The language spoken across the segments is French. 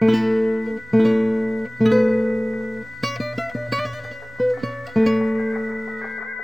Le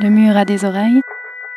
mur a des oreilles,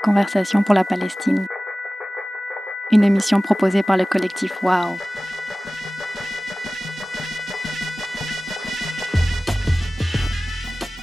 conversation pour la Palestine. Une émission proposée par le collectif Wow.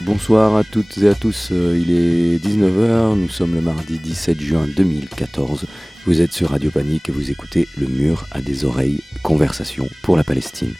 Bonsoir à toutes et à tous, euh, il est 19h, nous sommes le mardi 17 juin 2014. Vous êtes sur Radio Panique et vous écoutez Le mur à des oreilles, conversation pour la Palestine.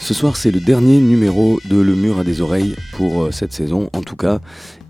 Ce soir, c'est le dernier numéro de Le Mur à des oreilles pour euh, cette saison, en tout cas,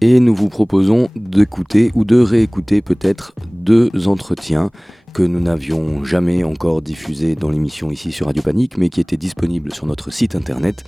et nous vous proposons d'écouter ou de réécouter peut-être deux entretiens que nous n'avions jamais encore diffusés dans l'émission ici sur Radio Panique, mais qui étaient disponibles sur notre site internet.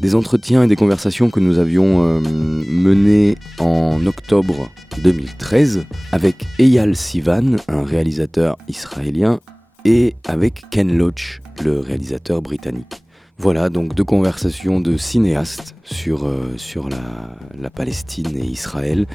Des entretiens et des conversations que nous avions euh, menés en octobre 2013 avec Eyal Sivan, un réalisateur israélien, et avec Ken Loach, le réalisateur britannique. Voilà donc deux conversations de cinéastes sur, euh, sur la, Palestine et Israël.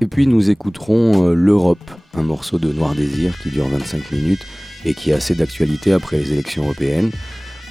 Et puis nous écouterons euh, L'Europe, un morceau de Noir Désir qui dure 25 minutes et qui a assez d'actualité après les élections européennes.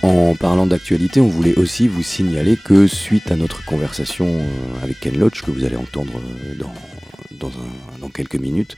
En parlant d'actualité, on voulait aussi vous signaler que suite à notre conversation euh, avec Ken Loach, que vous allez entendre dans, dans quelques minutes,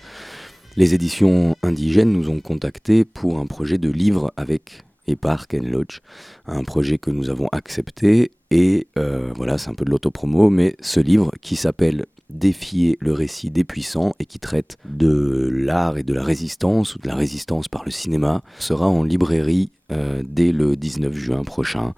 les éditions indigènes nous ont contactés pour un projet de livre avec et par Ken Loach, un projet que nous avons accepté. Et euh, voilà, c'est un peu de l'autopromo, mais ce livre qui s'appelle Défier le récit des puissants et qui traite de l'art et de la résistance ou de la résistance par le cinéma sera en librairie euh, dès le 19 juin prochain.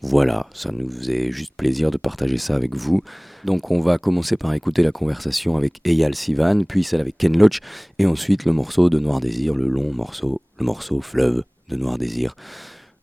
Voilà, ça nous faisait juste plaisir de partager ça avec vous. Donc on va commencer par écouter la conversation avec Eyal Sivan, puis celle avec Ken Loach, et ensuite le morceau de Noir Désir, le long morceau, le morceau Fleuve de Noir Désir,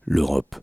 l'Europe.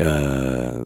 Euh,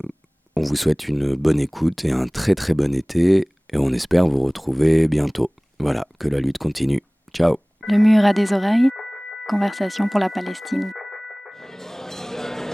on vous souhaite une bonne écoute et un très très bon été et on espère vous retrouver bientôt. Voilà, que la lutte continue. Ciao. Le mur a des oreilles, conversation pour la Palestine.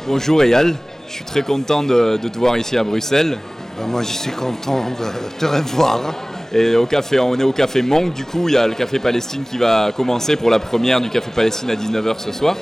Bonjour Eyal, je suis très content de, de te voir ici à Bruxelles. Ben moi je suis content de te revoir. Et au café, on est au café Monk, du coup il y a le café Palestine qui va commencer pour la première du café Palestine à 19h ce soir.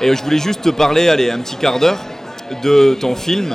Et je voulais juste te parler, allez, un petit quart d'heure de ton film,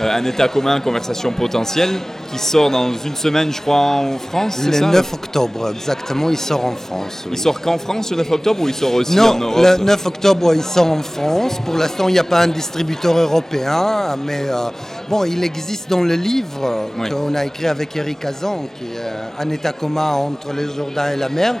euh, Un état commun, conversation potentielle, qui sort dans une semaine, je crois, en France. Le ça 9 octobre, exactement, il sort en France. Il sort qu'en France le 9 octobre ou il sort aussi non, en Europe le 9 octobre, il sort en France. Pour l'instant, il n'y a pas un distributeur européen, mais euh, bon, il existe dans le livre Oui. qu'on a écrit avec Eric Azan, qui est euh, Un état commun entre le Jourdain et la mer,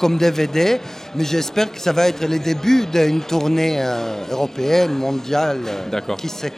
comme DVD. Mais j'espère que ça va être le début d'une tournée euh, européenne, mondiale. euh, D'accord. Qui sait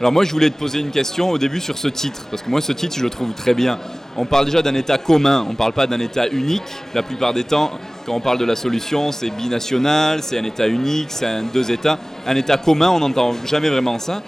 Alors moi je voulais te poser une question au début sur ce titre, parce que moi ce titre je le trouve très bien. On parle déjà d'un état commun, on ne parle pas d'un état unique. La plupart des temps, quand on parle de la solution, c'est binational, c'est un état unique, c'est un deux états. Un état commun, on n'entend jamais vraiment ça.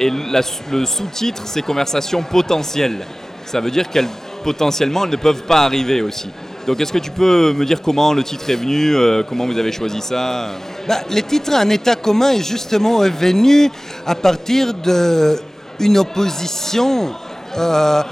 Et la- le sous-titre, c'est conversation potentielle. Ça veut dire qu'elles potentiellement elles ne peuvent pas arriver aussi. Donc est-ce que tu peux me dire comment le titre est venu, euh, comment vous avez choisi ça? Bah, le titre Un État commun est justement venu à partir d'une opposition euh,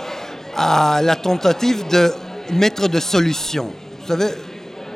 à la tentative de mettre de solutions. Vous savez,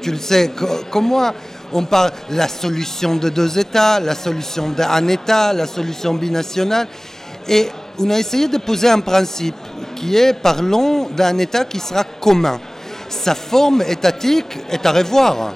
tu le sais co- comme moi, on parle de la solution de deux États, la solution d'un État, la solution binationale. Et on a essayé de poser un principe qui est parlons d'un État qui sera commun. Sa forme étatique est à revoir.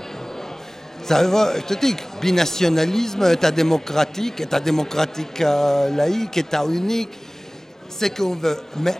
Ça étatique, binationalisme, État démocratique, État démocratique euh, laïque, État unique, c'est qu'on veut. Mais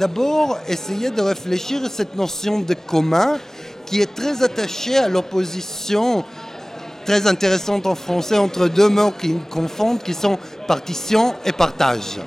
d'abord, essayer de réfléchir à cette notion de commun qui est très attachée à l'opposition très intéressante en français entre deux mots qui confondent, qui sont partition et partage.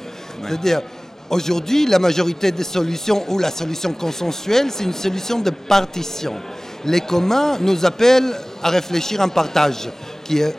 C'est-à-dire, aujourd'hui, la majorité des solutions, ou la solution consensuelle, c'est une solution de partition. Les communs nous appellent à réfléchir en partage, qui est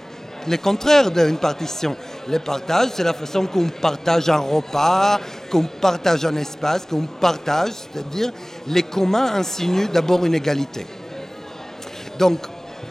le contraire d'une partition. Le partage, c'est la façon qu'on partage un repas, qu'on partage un espace, qu'on partage, c'est-à-dire les communs insinuent d'abord une égalité. Donc,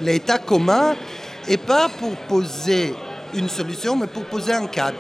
l'État commun n'est pas pour poser une solution, mais pour poser un cadre.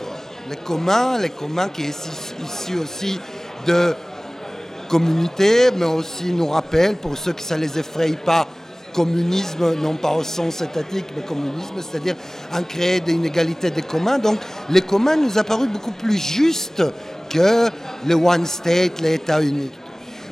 Les communs, les communs qui est issu aussi de communautés, mais aussi nous rappelle, pour ceux que ça les effraie pas, communisme, non pas au sens étatique, mais communisme, c'est-à-dire en créer une égalité des communs. Donc les communs nous a paru beaucoup plus justes que le one state, l'État unique.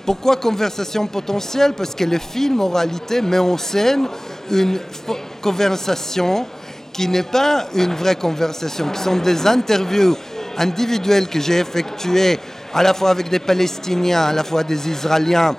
Pourquoi conversation potentielle? Parce que le film, en réalité, met en scène une conversation qui n'est pas une vraie conversation, qui sont des interviews individuelles que j'ai effectuées à la fois avec des Palestiniens, à la fois des Israéliens,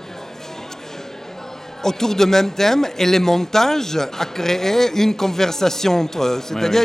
autour du même thème, et les montages a créé une conversation entre eux. C'est-à-dire,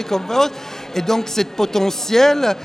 et donc, cette potentiel,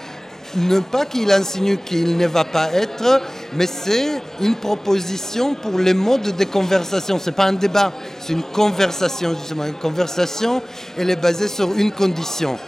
ne pas qu'il insinue qu'il ne va pas être, mais c'est une proposition pour les modes de conversation. Ce n'est pas un débat, c'est une conversation, justement. Une conversation, elle est basée sur une condition.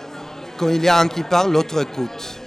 Quand il y a un qui parle, l'autre écoute.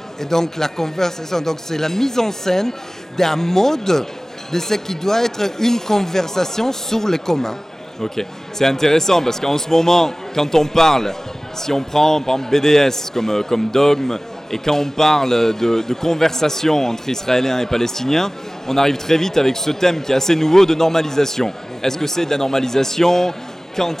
Et donc la conversation, donc c'est la mise en scène d'un mode de ce qui doit être une conversation sur le commun. Ok, c'est intéressant parce qu'en ce moment, quand on parle, si on prend par exemple BDS comme, euh, comme dogme, et quand on parle de, conversation entre Israéliens et Palestiniens, on arrive très vite avec ce thème qui est assez nouveau de normalisation. Est-ce que c'est de la normalisation? Quand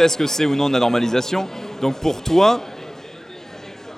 est-ce que c'est ou non de la normalisation? Donc pour toi,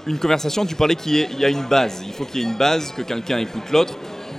une conversation, tu parlais qu'il y a une base. Il faut qu'il y ait une base, que quelqu'un écoute l'autre.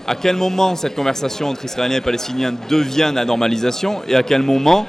À quel moment cette conversation entre Israéliens et Palestiniens devient la normalisation? Et à quel moment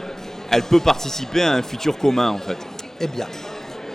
elle peut participer à un futur commun en fait? Eh bien,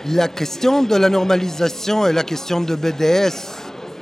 la question de la normalisation et la question de BDS,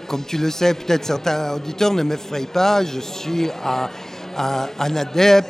comme tu le sais, peut-être certains auditeurs ne m'effrayent pas. Je suis un adepte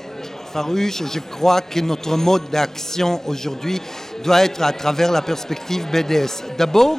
farouche et je crois que notre mode d'action aujourd'hui doit être à travers la perspective BDS. D'abord,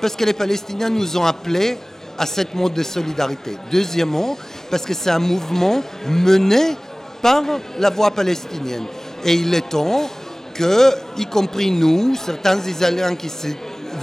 parce que les Palestiniens nous ont appelés à cette mode de solidarité. Deuxièmement, parce que c'est un mouvement mené par la voix palestinienne. Et il est temps que, y compris nous, certains Israéliens qui se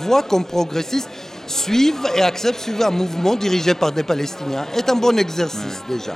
voient comme progressistes, suivent et acceptent suivre un mouvement dirigé par des Palestiniens. est un bon exercice déjà.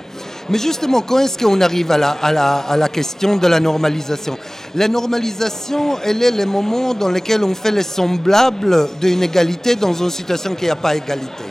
Mais justement, quand est-ce qu'on arrive à la, à, la, à la, question de la normalisation? La normalisation, elle est le moment dans lequel on fait le semblable d'une égalité dans une situation qui n'a pas égalité.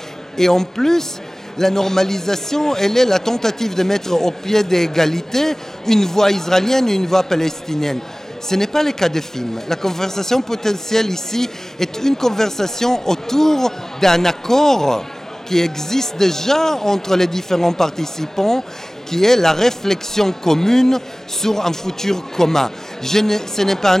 Et en plus, la normalisation, elle est la tentative de mettre au pied d'égalité une voix israélienne et une voix palestinienne. Ce n'est pas le cas de film. La conversation potentielle ici est une conversation autour d'un accord qui existe déjà entre les différents participants, qui est la réflexion commune sur un futur commun. ce n'est pas un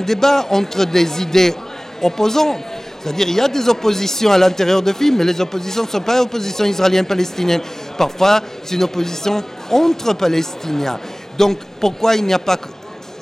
débat entre des idées opposantes. C'est-à-dire il y a des oppositions à l'intérieur de film, mais les oppositions ne sont pas oppositions israéliennes-palestiniennes. Parfois, c'est une opposition entre Palestiniens. Donc pourquoi il n'y a pas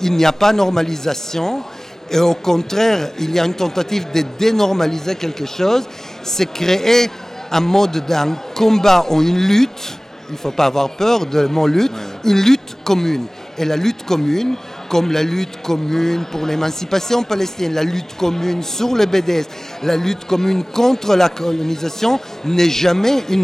il n'y a pas normalisation et au contraire, il y a une tentative de dénormaliser quelque chose, c'est créer un mode d'un combat ou une lutte, il ne faut pas avoir peur de mot lutte, une lutte commune. Et la lutte commune, comme la lutte commune pour l'émancipation palestinienne, la lutte commune sur le BDS, la lutte commune contre la colonisation, n'est jamais une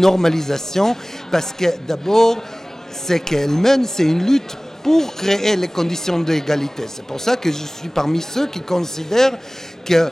normalisation parce que d'abord, ce qu'elle mène, c'est une lutte pour créer les conditions d'égalité. C'est pour ça que je suis parmi ceux qui considèrent que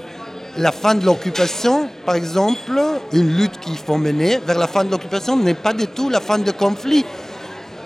la fin de l'occupation, par exemple, une lutte qu'il faut mener vers la fin de l'occupation n'est pas du tout la fin de conflit.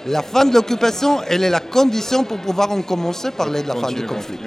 La fin de l'occupation, elle est la condition pour pouvoir en commencer à parler de la fin du conflit.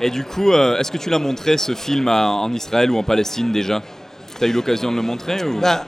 Et du coup, euh, est-ce que tu l'as montré ce film en Israël ou en Palestine déjà? Tu as eu l'occasion de le montrer ou... Bah,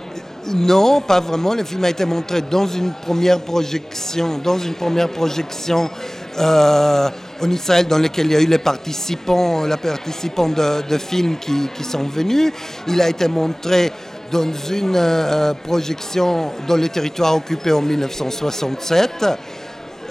non, pas vraiment. Le film a été montré dans une première projection, dans une première projection euh, en Israël dans laquelle il y a eu les participants, les participants de, films qui, sont venus. Il a été montré dans une euh, projection dans le territoire occupé en 1967,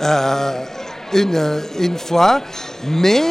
euh, une, une fois, mais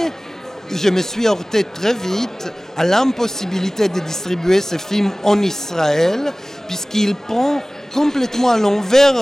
je me suis heurté très vite à l'impossibilité de distribuer ce film en Israël puisqu'il prend complètement à l'envers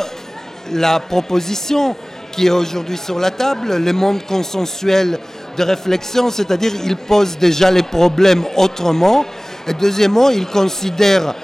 la proposition qui est aujourd'hui sur la table, le monde consensuel de réflexion, c'est-à-dire il pose déjà les problèmes autrement. Et deuxièmement, il considère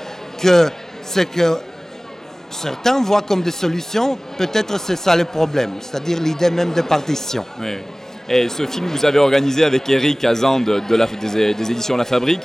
que ce que certains voient comme des solutions, peut-être c'est ça le problème, c'est-à-dire l'idée même de partition. Et ce film, vous avez organisé avec Eric Azan de, des, des, éditions La Fabrique.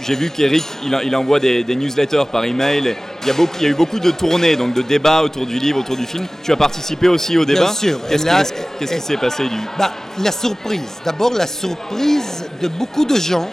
J'ai vu qu'Eric, il, il, envoie des, newsletters par email. Il y, a beaucoup, il y a eu beaucoup de tournées, donc de débats autour du livre, autour du film. Tu as participé aussi au débat Bien sûr. Qu'est-ce qui, s'est passé du... Bah, la surprise. D'abord, la surprise de beaucoup de gens,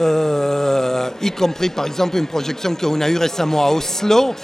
euh, y compris par exemple une projection qu'on a eue récemment à Oslo.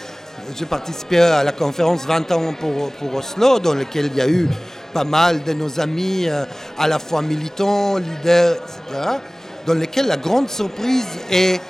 J'ai participé à la conférence 20 ans pour, pour Oslo, dans laquelle il y a eu pas mal de nos amis, euh, à la fois militants, leaders, etc dans lesquels la grande surprise est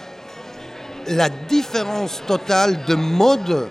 la différence totale de mode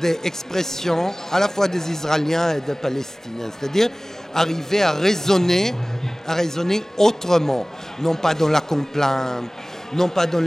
d'expression à la fois des Israéliens et des Palestiniens. C'est-à-dire arriver à raisonner, à autrement, non pas dans la complainte, non pas dans,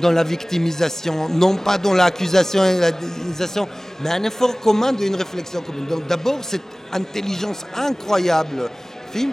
dans la victimisation, non pas dans l'accusation et la dénisation, mais un effort commun d'une réflexion commune. Donc d'abord, cette intelligence incroyable film.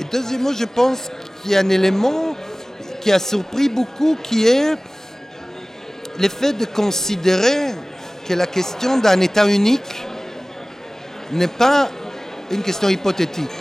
Et deuxièmement, je pense qu'il y a un élément qui a surpris beaucoup, qui est le fait de considérer que la question d'un État unique n'est pas une question hypothétique,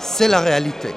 c'est la réalité.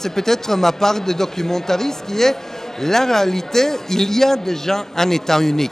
C'est peut-être ma part de documentariste qui est la réalité, il y a déjà un État unique,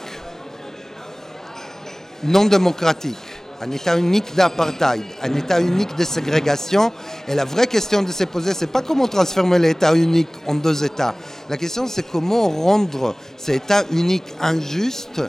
non démocratique un État unique d'apartheid, un État unique de ségrégation. Et la vraie question de se poser, c'est pas comment transformer l'État unique en deux États. La question, c'est comment rendre cet État unique injuste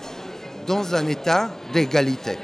dans un État d'égalité.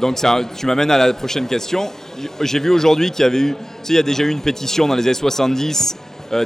Donc ça, tu m'amènes à la prochaine question. J'ai vu aujourd'hui qu'il y avait eu, tu sais, il y a déjà eu une pétition dans les années 70 euh,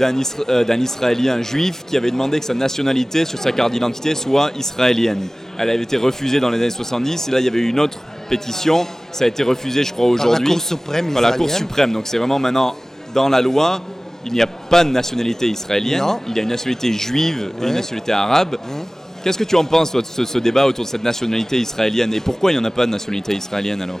euh, d'un Israélien juif qui avait demandé que sa nationalité sur sa carte d'identité soit israélienne. Elle avait été refusée dans les années 70 et là il y avait eu une autre pétition. Ça a été refusé, je crois, aujourd'hui. Par la Cour suprême. Par la Cour suprême. Donc c'est vraiment maintenant dans la loi. Il n'y a pas de nationalité israélienne. Il y a une nationalité juive et une nationalité arabe. Mmh. Qu'est-ce que tu en penses, toi, de ce, débat autour de cette nationalité israélienne? Et pourquoi il n'y en a pas de nationalité israélienne alors?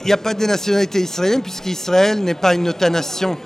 Il n'y a pas de nationalité israélienne puisqu'Israël n'est pas une État-nation.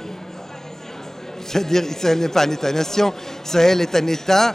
C'est-à-dire Israël n'est pas un État-nation, Israël est un État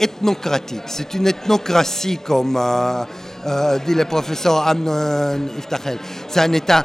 ethnocratique. C'est une ethnocratie, comme euh, euh, dit le professeur Amnon Iftachel. C'est un État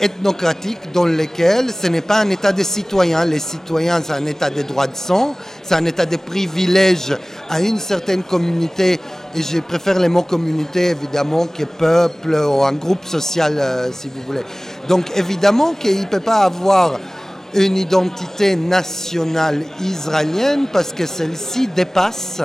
ethnocratique dans lequel ce n'est pas un État des citoyens. Les citoyens, c'est un État des droits de sang, c'est un État de privilèges à une certaine communauté, et je préfère les mots communauté évidemment que peuple ou un groupe social, euh, si vous voulez. Donc évidemment qu'il ne peut pas avoir une identité nationale israélienne parce que celle-ci dépasse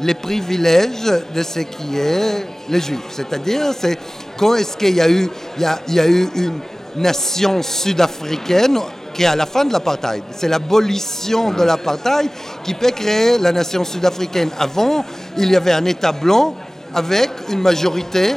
les privilèges de ce qui est les juifs. C'est-à-dire, c'est quand est-ce qu'il y a eu, il y a, eu une nation sud-africaine qui est à la fin de l'apartheid. C'est l'abolition de l'apartheid qui peut créer la nation sud-africaine. Avant, il y avait un État blanc avec une majorité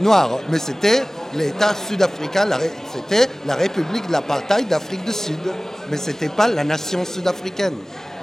noire, mais c'était l'État sud-africain, c'était la République de l'apartheid d'Afrique du Sud, mais ce n'était pas la nation sud-africaine.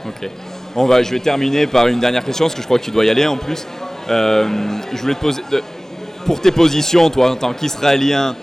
Ok. On va, je vais terminer par une dernière question, parce que je crois que tu dois y aller en plus. Euh, je voulais te poser, pour tes positions, toi, en tant qu'Israélien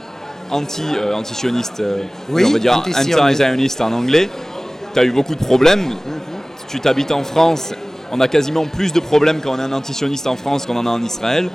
anti, euh, anti-sioniste, euh, on va dire anti-zioniste en anglais, tu as eu beaucoup de problèmes. Tu t'habites en France, on a quasiment plus de problèmes quand on est un anti-sioniste en France qu'on en a en Israël.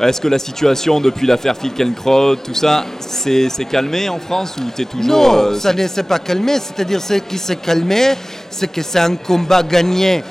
Est-ce que la situation depuis l'affaire Filkenkraut, tout ça, s'est calmé en France ou tu es toujours... Non, euh, ça ne s'est pas calmé. C'est-à-dire ce qui s'est calmé, c'est que c'est un combat gagné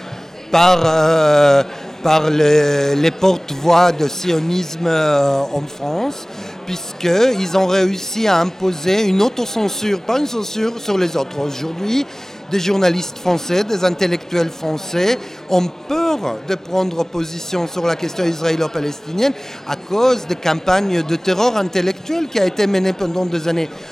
par, euh, par les, porte-voix de sionisme euh, en France, puisqu'ils ont réussi à imposer une autocensure, pas une censure sur les autres. Aujourd'hui, des journalistes français, des intellectuels français ont peur de prendre position sur la question israélo-palestinienne à cause des campagnes de terreur intellectuel qui a été menée pendant des années.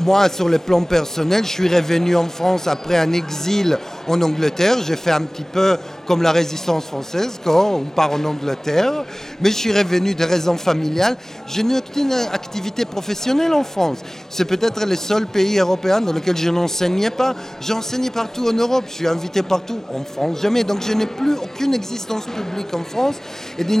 Moi, sur le plan personnel, je suis revenu en France après un exil en Angleterre. J'ai fait un petit peu comme la résistance française quand on part en Angleterre. Mais je suis revenu de raisons familiales. Je n'ai aucune activité professionnelle en France. C'est peut-être le seul pays européen dans lequel je n'enseignais pas. J'enseignais partout en Europe. Je suis invité partout. En France, jamais. Donc je n'ai plus aucune existence publique en France. Et d'une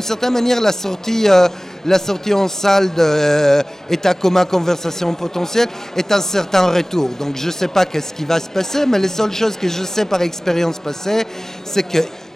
certaine manière, la sortie, euh, la sortie en salle de euh, État conversation potentielle est un certain retour. Donc je ne sais pas qu'est-ce qui va se passer, mais les seules choses que je sais par expérience passée, c'est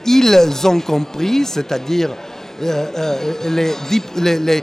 qu'ils ont compris, c'est-à-dire euh, euh, les,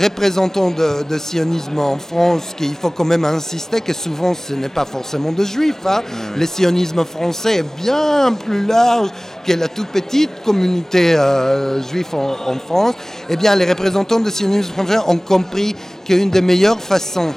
représentants de, sionisme en France qu'il faut quand même insister que souvent ce n'est pas forcément de juifs. Hein. Le sionisme français est bien plus large que la toute petite communauté juive en, en, France. Eh bien, les représentants de sionisme français ont compris qu'une des meilleures façons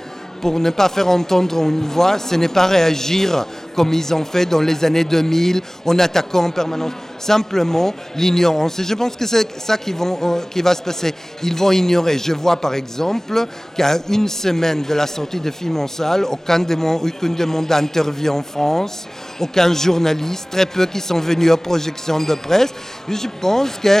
pour ne pas faire entendre une voix, ce n'est pas réagir comme ils ont fait dans les années 2000 en attaquant en permanence. Simplement l'ignorance. Et je pense que c'est ça euh, qui va se passer. Ils vont ignorer. Je vois par exemple qu'à une semaine de la sortie de film en salle, aucun aucune demande d'interview en France, aucun journaliste, très peu qui sont venus aux projections de presse. Je pense que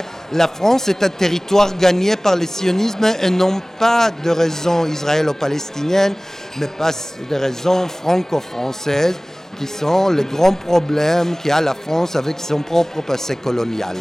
la France est un territoire gagné par le sionisme et non pas de raisons israélo-palestiniennes, mais pas de raisons franco-françaises qui sont les grands problèmes qu'a la France avec son propre passé colonial.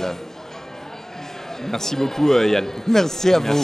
Merci beaucoup euh, Yann. Merci à vous.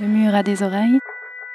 Le mur a des oreilles.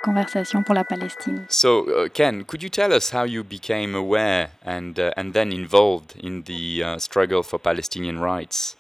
Conversation pour la Palestine. So, uh, Ken, could you tell us how you became aware and uh, and then involved in the uh, struggle for Palestinian rights?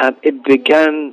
Um, it began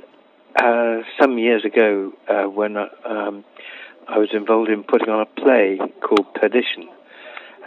uh, some years ago uh, when um, I was involved in putting on a play called Perdition,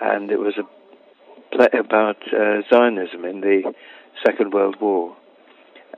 and it was a play about uh, Zionism in the Second World War,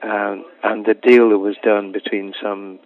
um, and the deal that was done between some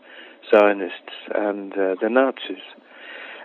Zionists and uh, the Nazis.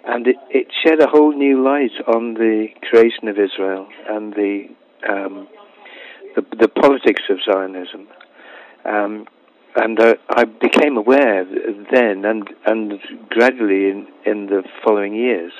And it, it, shed a whole new light on the creation of Israel and the um, the, the, politics of Zionism. Um, and uh, I became aware then, and and gradually in in the following years,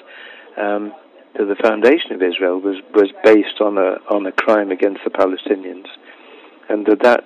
um, that the foundation of Israel was was based on a on a crime against the Palestinians, and that that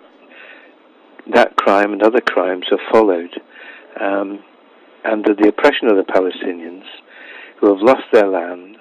that crime and other crimes have followed, um, and that the oppression of the Palestinians, who have lost their land,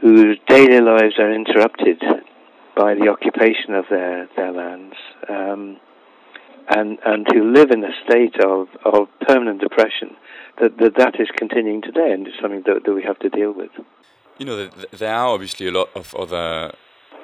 whose daily lives are interrupted by the occupation of their their lands. Um, and, and to live in a state of, of permanent depression, that, that that is continuing today and it's something that, that we have to deal with. You know, there are obviously a lot of other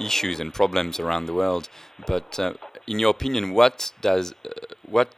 issues and problems around the world, but uh, in your opinion, what does uh, what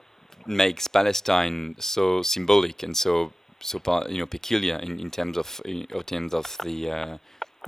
makes Palestine so symbolic and so so you know peculiar in, in terms of in terms of the uh,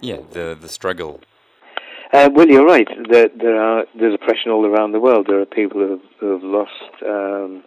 yeah the the struggle uh, well, you're right. There, there, are there's oppression all around the world. There are people who have, who have lost um,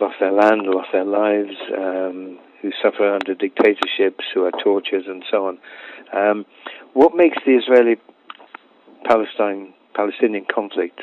lost their land, lost their lives, um, who suffer under dictatorships, who are tortured, and so on. Um, what makes the Israeli Palestine Palestinian conflict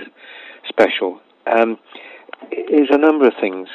special um, is a number of things.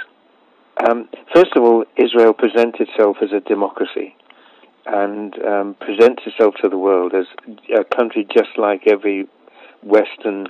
Um, first of all, Israel presents itself as a democracy and um, presents itself to the world as a country just like every Western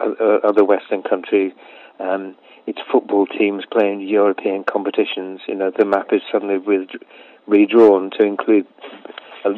uh, other Western country. Um, its football teams playing European competitions. You know, the map is suddenly with, redrawn to include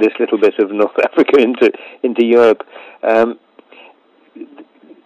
this little bit of North Africa into into Europe. Um,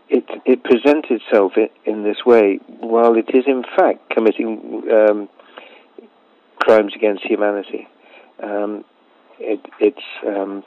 it it presents itself in, in, this way, while it is in fact committing um, crimes against humanity um, it, it's um,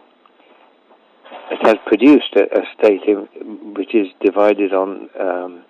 it has produced a, a state in, which is divided on um,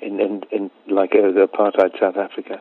in, in, in, like uh, the apartheid South Africa,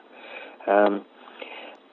um,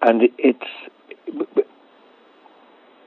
and it's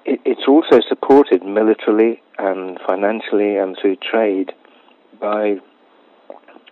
it, it's also supported militarily and financially and through trade by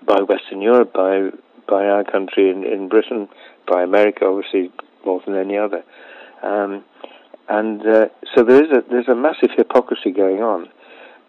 by Western Europe, by by our country in, in Britain, by America, obviously more than any other. Um, and uh, so there is a, there's a massive hypocrisy going on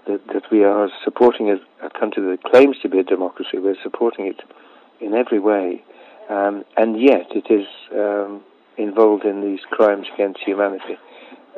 that, that we are supporting a, a, country that claims to be a democracy. We're supporting it in every way, um, and yet it is um, involved in these crimes against humanity,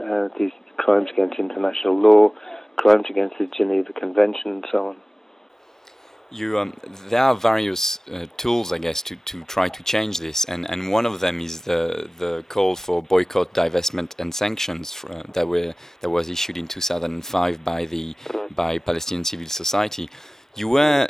uh, these crimes against international law, crimes against the Geneva Convention, and so on. You, um, there are various uh, tools, I guess, to, to try to change this, and, and one of them is the the call for boycott, divestment, and sanctions uh, that were that was issued in 2005 by the by Palestinian civil society. You were,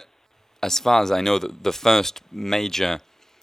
as far as I know, the, the first major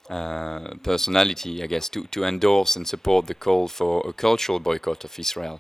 uh, personality, I guess, to, to endorse and support the call for a cultural boycott of Israel.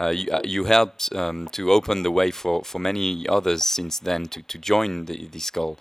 Uh, you, uh, you, helped um, to open the way for, for many others since then to, to join the, this goal.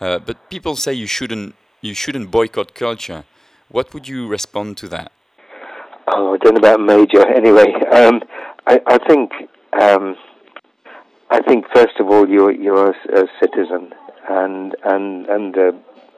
Uh, but people say you shouldn't you shouldn't boycott culture. What would you respond to that? Oh, I don't know about major. Anyway, um, I, I, think um, I think first of all you're you're a, a citizen and and and a,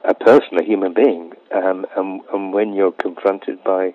a, person, a human being, um, and, and when you're confronted by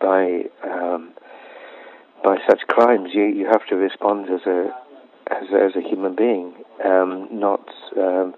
by um, by such crimes, you, you have to respond as a as as a human being, um, not um,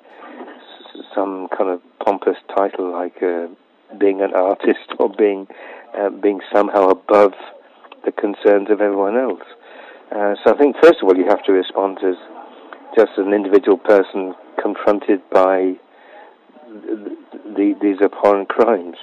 some kind of pompous title like uh, being an artist or being uh, being somehow above the concerns of everyone else. Uh, so I think first of all you have to respond as just an individual person confronted by the, the, these abhorrent crimes,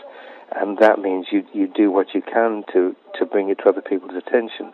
and that means you you do what you can to to bring it to other people's attention.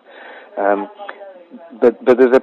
Um, but but there's a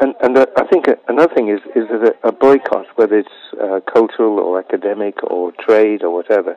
and, and I think another thing is is that a, boycott, whether it's uh, cultural or academic or trade or whatever,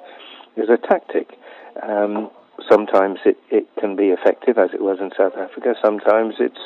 is a tactic. Um, sometimes it, it can be effective, as it was in South Africa. Sometimes it's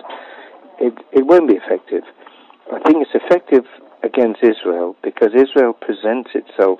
it it won't be effective. I think it's effective against Israel because Israel presents itself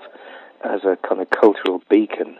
as a kind of cultural beacon.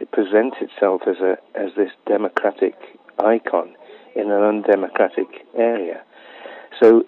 It presents itself as a as this democratic icon in an undemocratic area. So,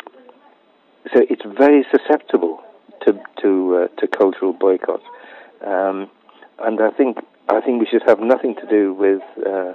so it's very susceptible to to uh, to cultural boycott, um, and I think I think we should have nothing to do with uh,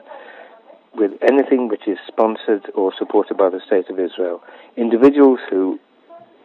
with anything which is sponsored or supported by the state of Israel. Individuals who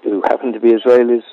who happen to be Israelis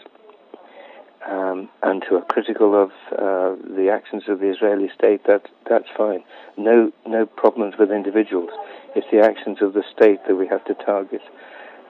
um, and who are critical of uh, the actions of the Israeli state, that that's fine. No no problems with individuals. It's the actions of the state that we have to target.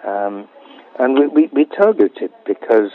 Um, and we, we, we target it because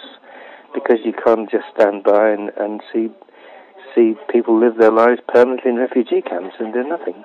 because you can't just stand by and, and see see people live their lives permanently in refugee camps and do nothing.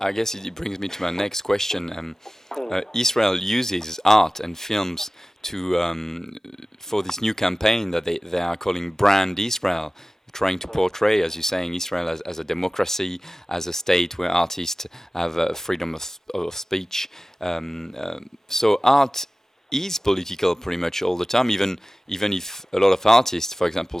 I guess it brings me to my next question. Um, uh, Israel uses art and films to um, for this new campaign that they, they are calling Brand Israel, trying to portray, as you're saying, Israel as, as a democracy, as a state where artists have uh, freedom of, of speech. Um, um, so art is political pretty much all the time, even even if a lot of artists, for example,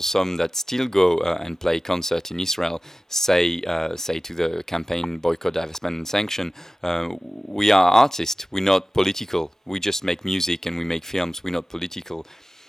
some that still go uh, and play concert in Israel, say uh, say to the campaign boycott, divestment, and sanction, uh, we are artists, we're not political. We just make music and we make films. We're not political.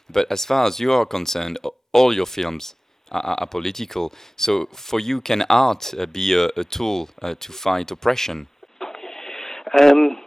But as far as you are concerned, all your films are, are political. So for you, can art uh, be a, a tool uh, to fight oppression? Um,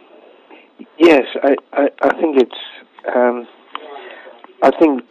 yes, I, I, I, think it's. Um, I think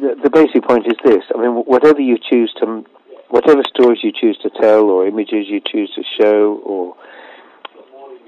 the, the basic point is this. I mean, whatever you choose to, whatever stories you choose to tell, or images you choose to show, or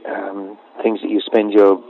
um, things that you spend your,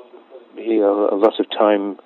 your a lot of time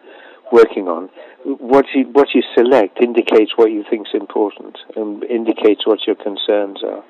working on, what you what you select indicates what you think is important and indicates what your concerns are.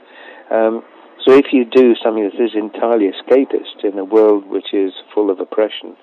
Um, so if you do something that is entirely escapist in a world which is full of oppression,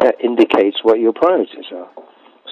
that indicates what your priorities are.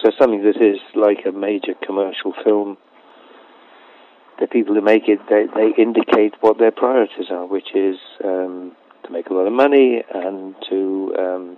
So something that is like a major commercial film, the people who make it, they, they indicate what their priorities are, which is um, to make a lot of money and to um,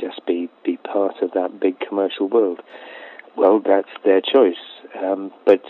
just be, be part of that big commercial world. Well, that's their choice. Um, but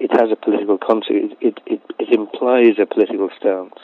it has a political context. It, it, it implies a political stance.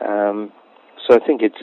Um, so I think it's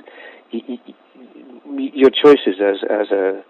your choices as as a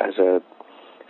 as a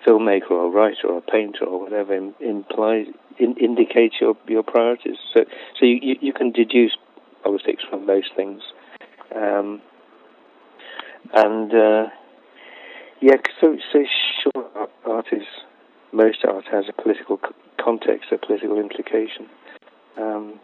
filmmaker or writer or painter or whatever implies in, indicates your your priorities. So so you, you can deduce politics from those things, um, and uh, yeah, so so sure, art is most art has a political context, a political implication. Um,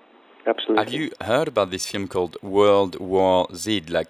absolutely. Have you heard about this film called World War Z, like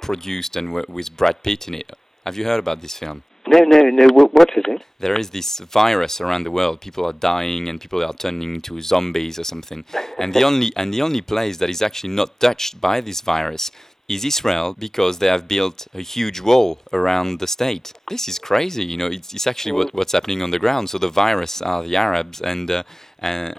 produced and with Brad Pitt in it? Have you heard about this film? No, no, no. What is it? There is this virus around the world. People are dying and people are turning into zombies or something. And the only and the only place that is actually not touched by this virus is Israel because they have built a huge wall around the state. This is crazy, you know. It's, it's actually what, what's happening on the ground. So the virus are the Arabs, and uh, and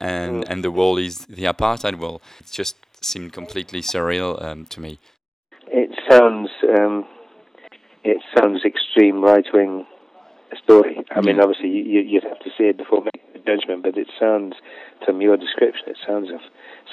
and, and the wall is the apartheid wall. It just seemed completely surreal um, to me. It sounds um, it sounds extreme right wing story. I mean, obviously, you, you'd have to see it before making a judgment, but it sounds, from your description, it sounds of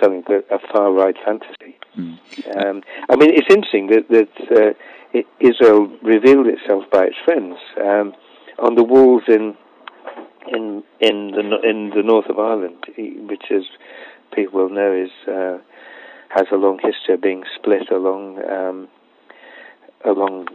something a far right fantasy. Mm. Um, I mean, it's interesting that that uh, Israel revealed itself by its friends um, on the walls in in in the in the north of Ireland, which, as people will know, is uh, has a long history of being split along um, along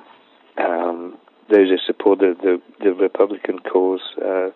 um, those who support the, the, the Republican cause uh,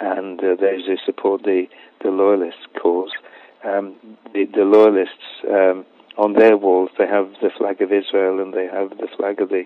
and uh, those who support the, the loyalist cause. Um, the, the loyalists, um, on their walls, they have the flag of Israel and they have the flag of the,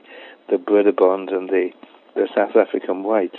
the Broederbond and the, the South African whites.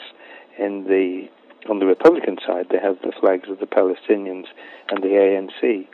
In the, on the Republican side, they have the flags of the Palestinians and the ANC.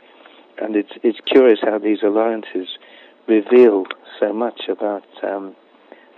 And it's, it's curious how these alliances reveal so much about um,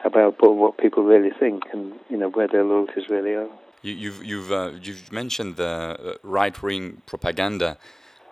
about what people really think and you know where their loyalties really are. You, have you've you've, uh, you've mentioned the uh, right wing propaganda.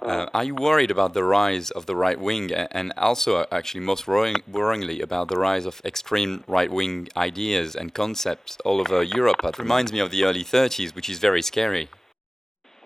Uh, are you worried about the rise of the right wing, and also uh, actually most worrying, worryingly about the rise of extreme right wing ideas and concepts all over Europe? It reminds me of the early 30s, which is very scary.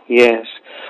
Yes,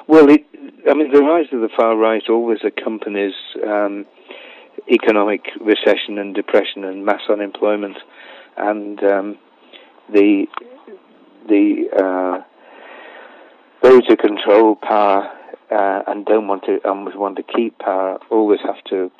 well, it, I mean, the rise of the far right always accompanies um, economic recession and depression and mass unemployment, and um, the the uh, those who control power uh, and don't want to almost want to keep power always have to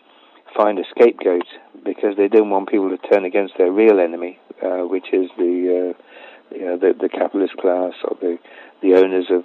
find a scapegoat because they don't want people to turn against their real enemy, uh, which is the uh, you know the, the capitalist class or the the owners of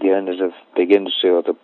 the owners of big industry or the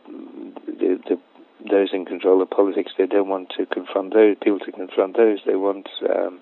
the, the those in control of politics, they don't want to confront those people to confront those. They want um,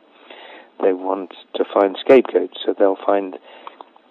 they want to find scapegoats, so they'll find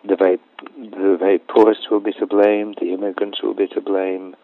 the very the very poorest will be to blame, the immigrants will be to blame,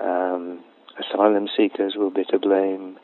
um, asylum seekers will be to blame,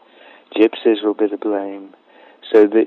gypsies will be to blame. So the,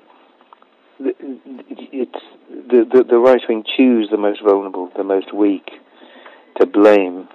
the it's the, the the right wing choose the most vulnerable, the most weak, to blame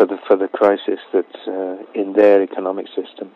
for the for the crisis that's uh, in their economic system,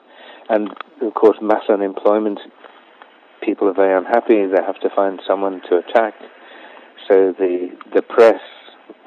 and of course mass unemployment. People are very unhappy. They have to find someone to attack, so the the press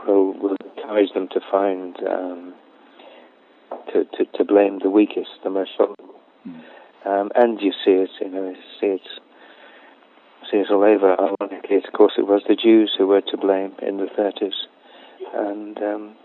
will, will encourage them to find um, to, to to blame the weakest, the most vulnerable, mm. um, and you see it. You know, see it see it all over. Ironically, of course, it was the Jews who were to blame in the 30s, and um,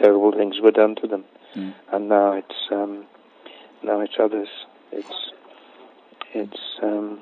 terrible things were done to them, mm. and now it's um, now it's others. It's it's um,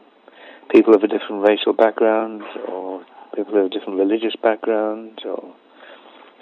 people of a different racial background, or people of a different religious background, or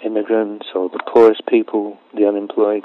immigrants, or the poorest people, the unemployed.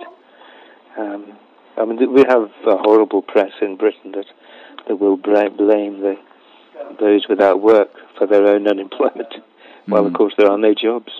Um, I mean, we have a horrible press in Britain that that will blame the those without work for their own unemployment, mm. while of hmm. course there are no jobs.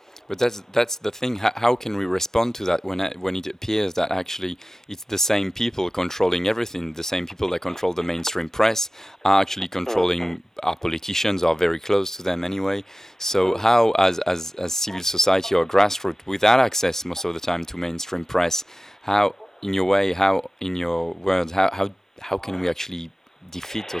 But that's that's the thing. How, how can we respond to that when it, when it appears that actually it's the same people controlling everything, the same people that control the mainstream press are actually controlling our politicians, are very close to them anyway. So how, as as as civil society or grassroots, without access most of the time to mainstream press, how in your way, how in your words, how how how can we actually defeat or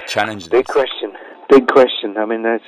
challenge this? Big question. Big question. I mean, that's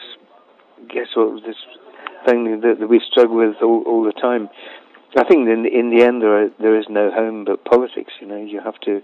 guess what this thing that, we struggle with all, all the time. I think in in the end there are, there is no home but politics. You know, you have to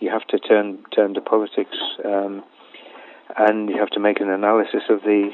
you have to turn turn to politics, um, and you have to make an analysis of the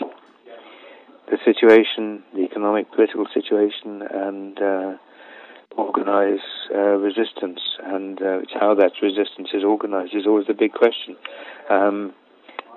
the situation, the economic political situation, and uh, organize uh, resistance. And uh, how that resistance is organized is always the big question. Um,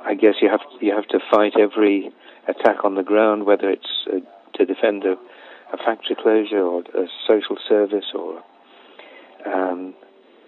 I guess you have you have to fight every attack on the ground, whether it's to defend a, a factory closure or a social service or um,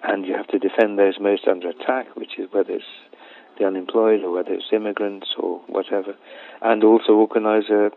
and you have to defend those most under attack, which is whether it's the unemployed or whether it's immigrants or whatever, and also organise a,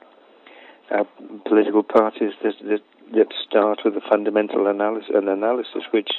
a political parties that, that, that start with a fundamental analysis, an analysis which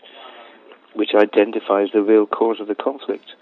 which identifies the real cause of the conflict.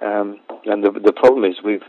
Um, and the the problem is we've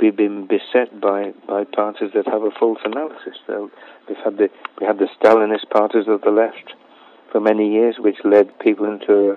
we've been beset by, by parties that have a false analysis. So we've had the we had the Stalinist parties of the left for many years, which led people into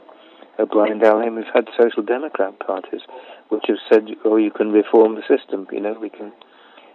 a, a blind alley. And we've had social democrat parties, which have said, "Oh, you can reform the system. You know, we can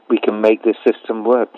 we can make this system work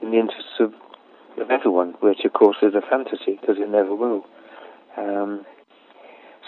in the interests of, of everyone, which of course is a fantasy because it never will. Um,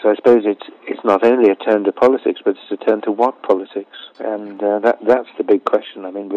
so I suppose it's it's not only a turn to politics, but it's a turn to what politics, and uh, that that's the big question. I mean,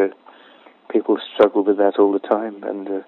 people struggle with that all the time, and uh,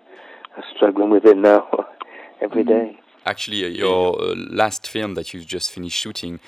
are struggling with it now every mm-hmm. Actually, uh, your uh, last film that you've just finished shooting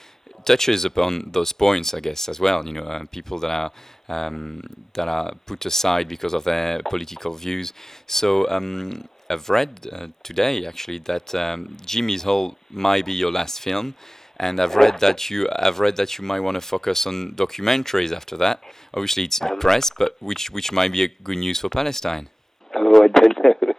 touches upon those points, I guess, as well. You know, uh, people that are um, that are put aside because of their political views. So um, I've read uh, today actually that um, Jimmy's Hole might be your last film, and I've read that you I've read that you might want to focus on documentaries after that. Obviously, it's press, but which which might be a good news for Palestine. Oh, I don't know.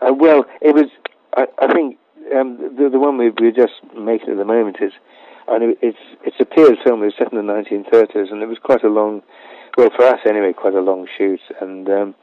Uh, well, it was. I, I think um, the the one we, we're just making at the moment is and it's it's a period film. It was set in the 1930s, and it was quite a long, well for us anyway, quite a long shoot, and um,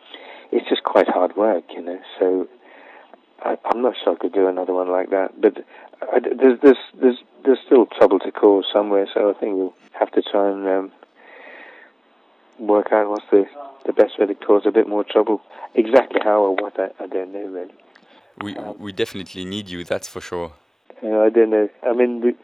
it's just quite hard work, you know. So I, am not sure I could do another one like that, but I, there's there's there's there's still trouble to cause somewhere, so I think we'll have to try and um, work out what's the the best way to cause a bit more trouble. Exactly how or what I, I don't know really. We we definitely need you. That's for sure. Yeah, I don't know. I mean. We,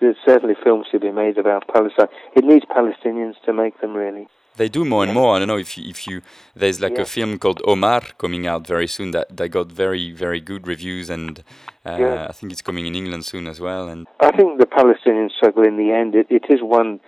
there's certainly films to be made about Palestine. It needs Palestinians to make them, really. They do more and more. I don't know if you, if you there's like yeah. a film called Omar coming out very soon that, that got very very good reviews and uh, yeah. I think it's coming in England soon as well. And I think the Palestinian struggle in the end it, it is one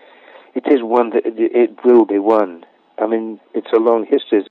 it is one that it, it will be won. I mean it's a long history.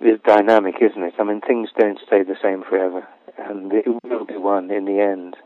It's dynamic, isn't it? I mean things don't stay the same forever, and it will be won in the end.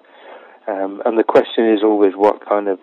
Um, and the question is always what kind of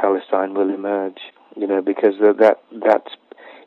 Palestine will emerge, you know, because that that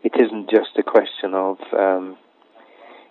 it isn't just a question of um,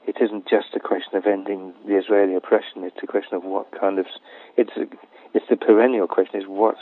it isn't just a question of ending the Israeli oppression. It's a question of what kind of it's a, it's the perennial question is what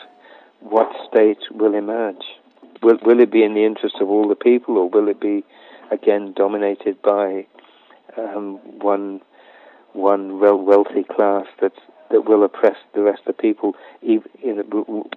what state will emerge. Will will it be in the interest of all the people, or will it be again dominated by um, one one wealthy class that's that will oppress the rest of the people, even, you know,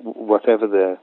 whatever their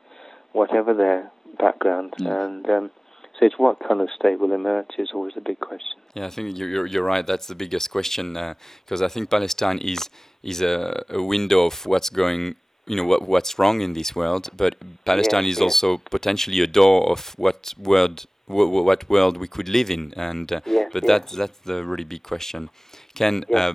whatever their background. Yeah. And um, so it's what kind of state will emerge is always the big question. Yeah, I think you're you're right. That's the biggest question because uh, I think Palestine is is a, a window of what's going you know what what's wrong in this world but palestine is also potentially a door of what world what world we could live in and uh, but that's that's the really big question ken uh,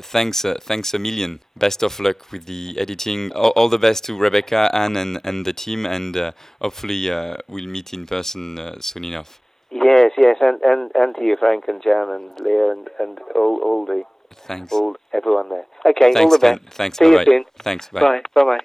thanks, uh, thanks a million. Best of luck with the editing. All, all the best to Rebecca, Anne, and, and the team, and uh, hopefully uh, we'll meet in person uh, soon enough. Yes, yes, and, and, and to you, Frank and Jan and Leah and, and all, all the thanks, all everyone there. Okay, thanks, all the best. Thanks. See bye you soon. Thanks. Bye. Bye. Bye. Bye.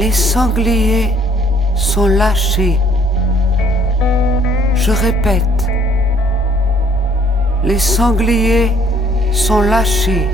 Les sangliers sont lâchés. Je répète, les sangliers sont lâchés.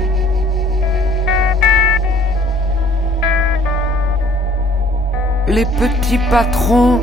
Les petits patrons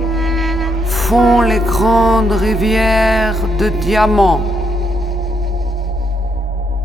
font les grandes rivières de diamants.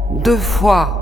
Deux fois.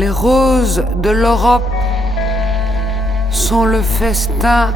Les roses de l'Europe sont le festin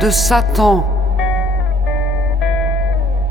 de Satan.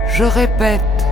Je répète,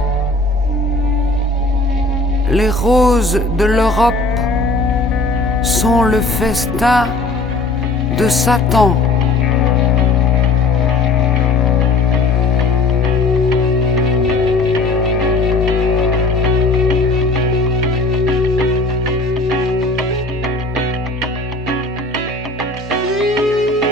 les roses de l'Europe sont le festin de Satan.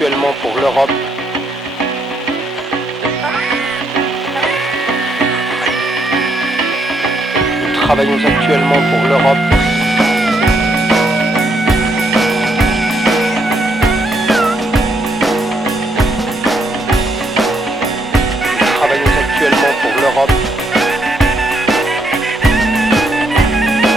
actuellement pour l'Europe. Nous travaillons actuellement pour l'Europe.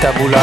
tabula.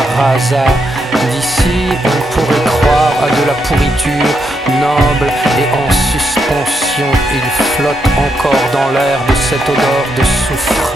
D'ici, on pourrait croire à de la pourriture noble et en suspension. Il flotte encore dans l'air de cette odeur de soufre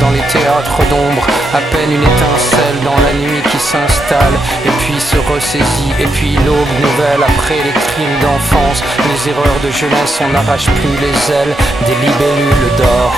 dans les théâtres d'ombre, à peine une étincelle dans la nuit qui s'installe. Et puis se ressaisit, et puis l'aube nouvelle après les crimes d'enfance, les erreurs de jeunesse, on n'arrache plus les ailes. Des libellules d'or.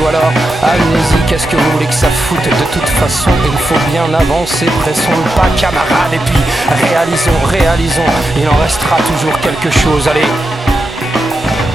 Ou alors amnésie, qu'est-ce que vous voulez que ça foute De toute façon, il faut bien avancer, pressons le pas camarades, et puis réalisons, réalisons, il en restera toujours quelque chose, allez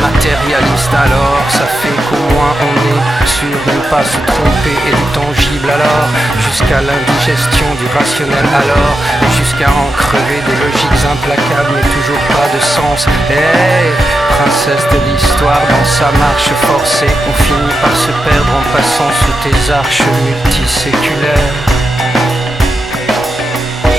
matérialiste alors ça fait qu'au moins on est sûr de ne pas se tromper et du tangible alors jusqu'à l'indigestion du rationnel alors jusqu'à en crever des logiques implacables mais toujours pas de sens. Hey, princesse de l'histoire dans sa marche forcée on finit par se perdre en passant sous tes arches multiséculaires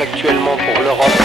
actuellement pour l'Europe.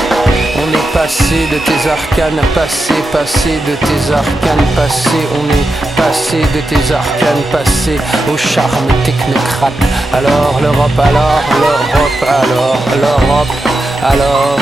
On est passé de tes arcanes, passé, passé de tes arcanes, passé. On est passé de tes arcanes, passé au charme technocrate. Alors l'Europe, alors l'Europe, alors l'Europe, alors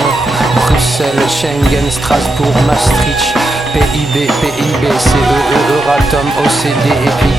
Bruxelles, Schengen, Strasbourg, Maastricht. PIB, PIB, CEE, Euratom, OCD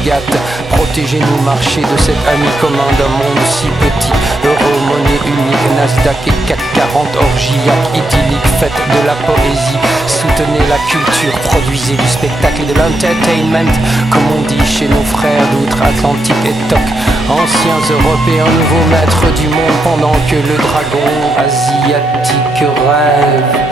GATT. Protégez-nous, marchez de cet ami commun d'un monde si petit. Euro, monnaie unique, Nasdaq et CAC 40, orgiaque, idyllique, faites de la poésie. Soutenez la culture, produisez du spectacle et de l'entertainment, comme on dit chez nos frères d'outre-Atlantique et TOC. Anciens Européens, nouveaux maîtres du monde, pendant que le dragon asiatique rêve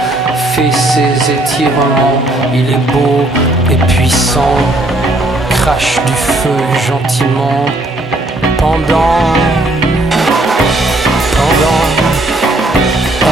fait ses étirements, il est beau et puissant, crache du feu gentiment pendant, pendant.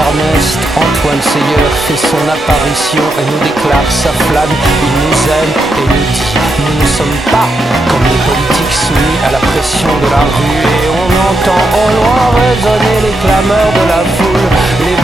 Ernest Antoine Seyeur fait son apparition et nous déclare sa flamme. Il nous aime et nous dit Nous ne sommes pas comme les politiques soumis à la pression de la rue. Et on entend au loin résonner les clameurs de la foule, les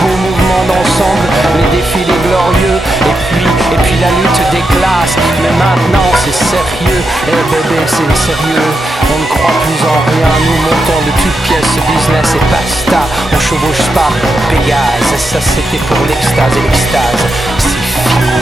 monde ensemble, les défilés glorieux, et puis, et puis la lutte des classes. Mais maintenant c'est sérieux, et bébé c'est sérieux. On ne croit plus en rien, nous montons de toutes pièces business et basta. On chevauche pas Pégase, ça c'était pour l'extase et l'extase, c'est fini.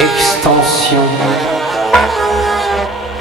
Extension.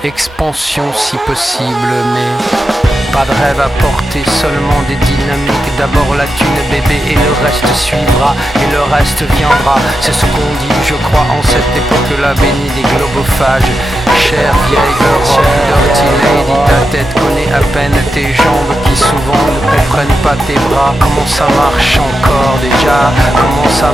Expansion si possible, mais pas de rêve à porter, seulement des dynamiques. D'abord la thune bébé et le reste suivra et le reste viendra. C'est ce qu'on dit, je crois, en cette époque la bénie des globophages. Chère vieille Europe, dirty lady, ta tête connaît à peine tes jambes qui souvent ne comprennent pas tes bras. Comment ça marche encore déjà? Comment ça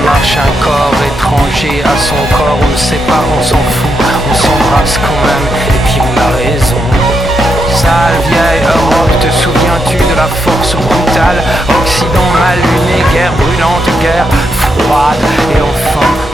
marche un corps étranger à son corps? On ne sait pas, on s'en fout, on s'embrasse quand même et puis on a raison sale vieille Europe, te souviens-tu de la force brutale? Occident mal luné, guerre brûlante, guerre froide Et enfin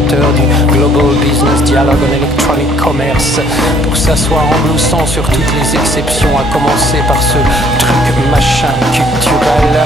du Global Business Dialogue en Electronic Commerce pour s'asseoir en bloussant sur toutes les exceptions, à commencer par ce truc machin culturel.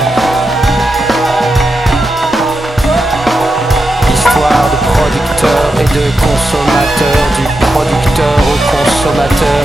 Histoire de producteurs et de consommateurs, du producteur au consommateur,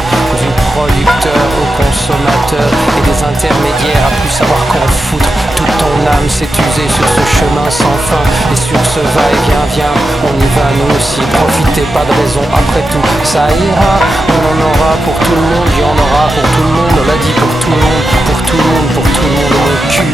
producteur au consommateur et des intermédiaires à plus savoir qu'en foutre. Toute ton âme s'est usée sur ce chemin sans fin Et sur ce va-et-vient, viens, on y va nous aussi. Profitez, pas de raison, après tout, ça ira. On en aura pour tout le monde, il y en aura pour tout le monde. On l'a dit pour tout le monde, pour tout le monde, pour tout le monde. Mon cul,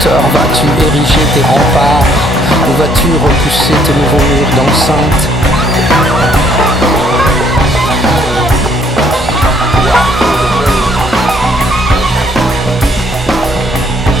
hauteur vas-tu ériger tes remparts Ou vas-tu repousser tes nouveaux murs d'enceinte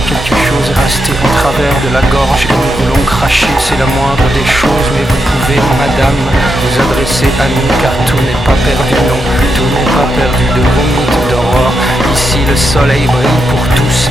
Quelque chose est resté en travers de la gorge et nous voulons cracher, c'est la moindre des choses, mais vous pouvez, madame, vous adresser à nous car tout n'est pas perdu, non, tout n'est pas perdu de vos mythes d'aurore. Ici le soleil brille pour tous,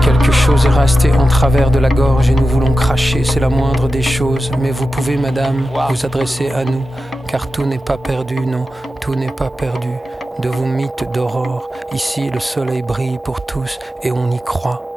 Quelque chose est resté en travers de la gorge et nous voulons cracher, c'est la moindre des choses. Mais vous pouvez, madame, vous adresser à nous, car tout n'est pas perdu, non, tout n'est pas perdu. De vos mythes d'aurore, ici le soleil brille pour tous et on y croit.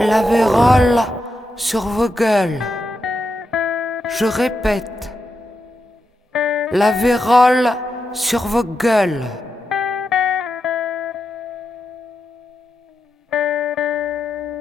La vérole sur vos gueules. Je répète, la vérole sur vos gueules.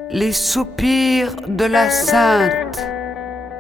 Les soupirs de la sainte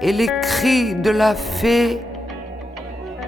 et les cris de la fée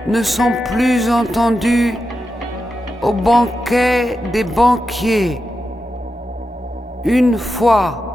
ne sont plus entendus au banquet des banquiers. Une fois,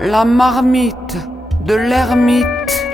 La marmite de l'ermite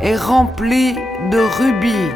est remplie de rubis.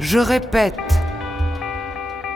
Je répète,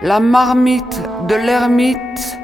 la marmite de l'ermite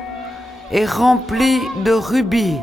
est remplie de rubis.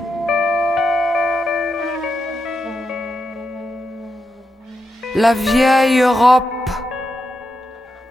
La vieille Europe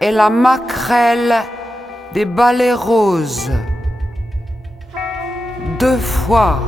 est la maquerelle des balais roses deux fois.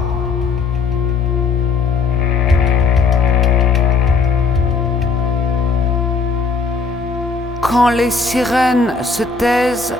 Quand les sirènes se taisent,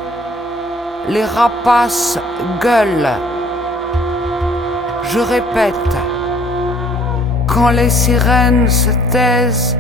les rapaces gueulent. Je répète, quand les sirènes se taisent,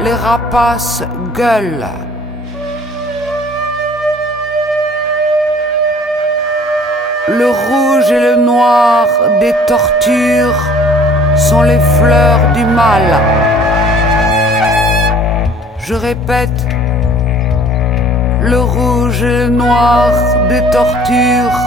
les rapaces gueulent. Le rouge et le noir des tortures sont les fleurs du mal. Je répète, le rouge et le noir des tortures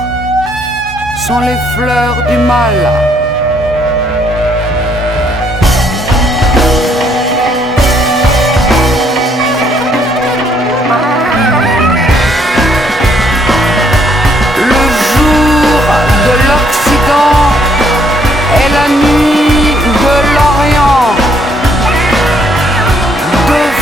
sont les fleurs du mal.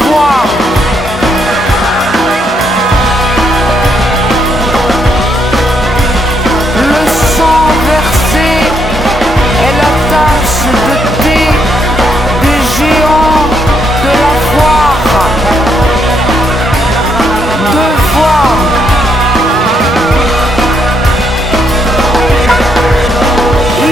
croire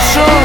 show.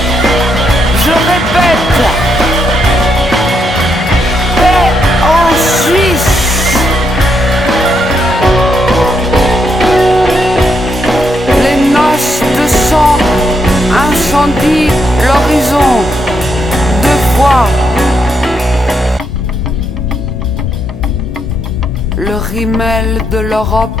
l'Europe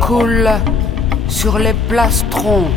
coule sur les plastrons.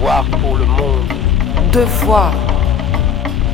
Voir pour le monde. Deux fois.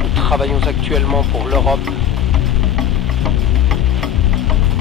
Nous travaillons actuellement pour l'Europe.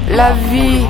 La vie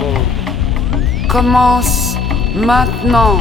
commence maintenant.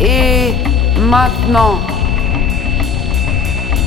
Et maintenant.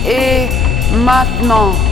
Et maintenant.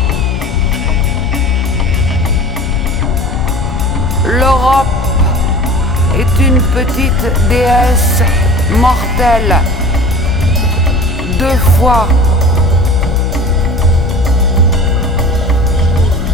L'Europe est une petite déesse mortelle. Deux fois.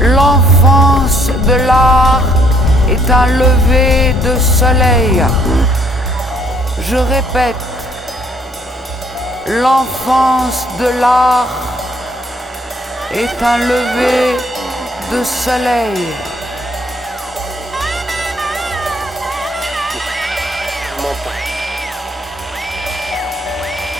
L'enfance de l'art est un lever de soleil. Je répète, l'enfance de l'art est un lever de soleil.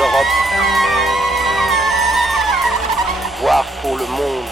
l'Europe, voire pour le monde.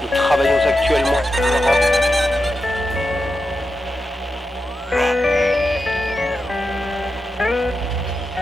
Nous travaillons actuellement pour l'Europe.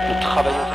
Nous travaillons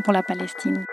pour la Palestine.